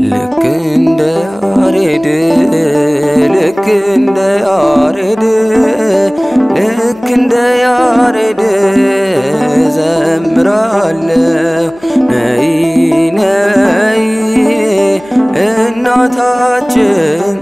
እንደ ያሬድ ልክ እንደ ያሬድ ልክ እንደ ያሬድ ዘምራለሁ። ነይ ነይ እናታችን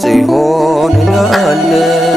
ጽዮን እላለሁ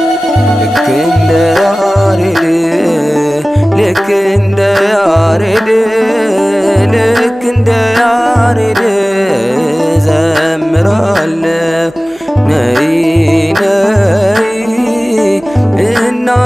ልክ እንደ ያሬድ ልክ እንደ ያሬድ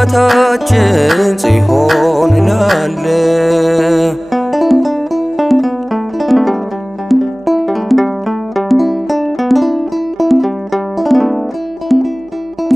እናታችን ጽዮን እላለሁ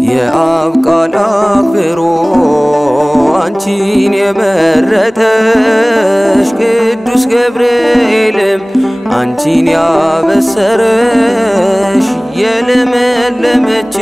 የአብ ቃል አፍሮ አንቺን የመረጠሽ ቅዱስ ገብርኤልም አንቺን ያበሰረሽ የለመለመችት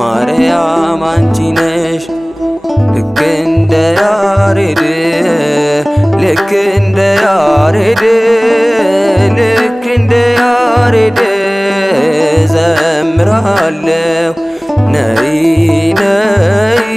ማርያም አንቺ ነሽ። ልክ እንደ ያሬድ ልክ እንደ ያሬድ ልክ እንደ ያሬድ ዘምራለሁ። ነይ ነይ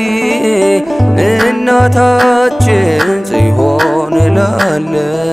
እናታችን ጽዮን እላለሁ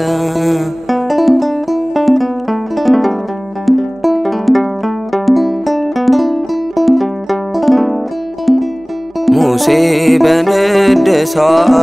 እሳት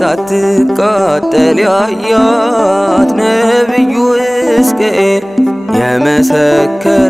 ሳትቃጠል ያያት ነቢዩ ሕዝቅኤል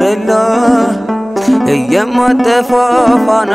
የመሰከረላት የማጠፋ ፋና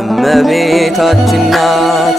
እመቤታችን ናት።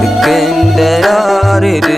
ልክ እንደ ያሬድ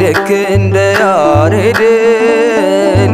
ልክ እንደ ያሬድ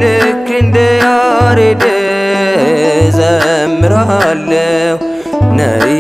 ልክ እንደ ያሬድ ዘምራለሁ ነይ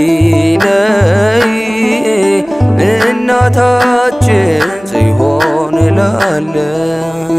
እናታችን ጽዮን እላለሁ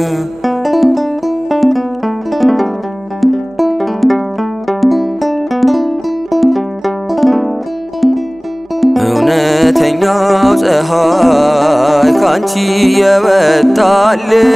እውነተኛው ፀሐይ ካንቺ የወጣልን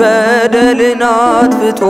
በደልን አጥፍቶ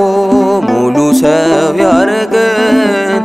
ሙሉ ሰው ያረገን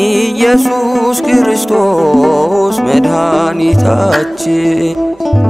ኢየሱስ ክርስቶስ መድኃኒታችን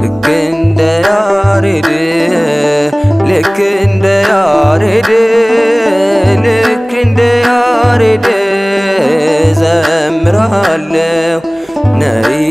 ልክ እንደ ያሬድ ልክ እንደ ያሬድ ልክ እንደ ያሬድ ዘምራለሁ። ነይ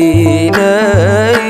ነይ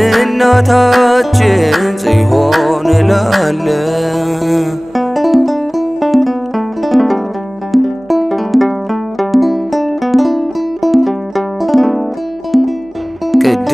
እናታችን ጽዮን እላለሁ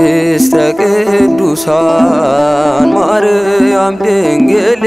ቅድስተ ቅዱሳን ማርያም ድንግል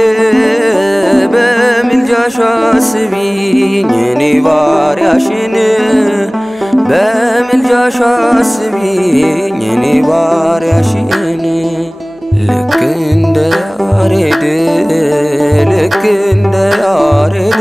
በምልጃሽ አስቢኝ እኔ ባሪያሽን በምልጃሽ አስቢኝ እኔ ባሪያሽን ልክ እንደ ያሬድ ልክ እንደ ያሬድ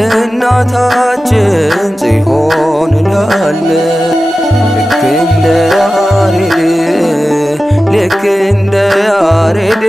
እናታችን ጽዮን እላለሁ ልክ እንደ ያሬድ ልክ እንደ ያሬድ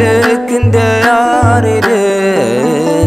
ልክ እንደ ያሬድ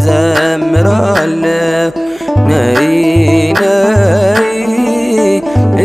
ዘምራለሁ። ነይ ነይ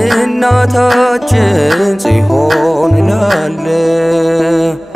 እናታችን ጽዮን እላለሁ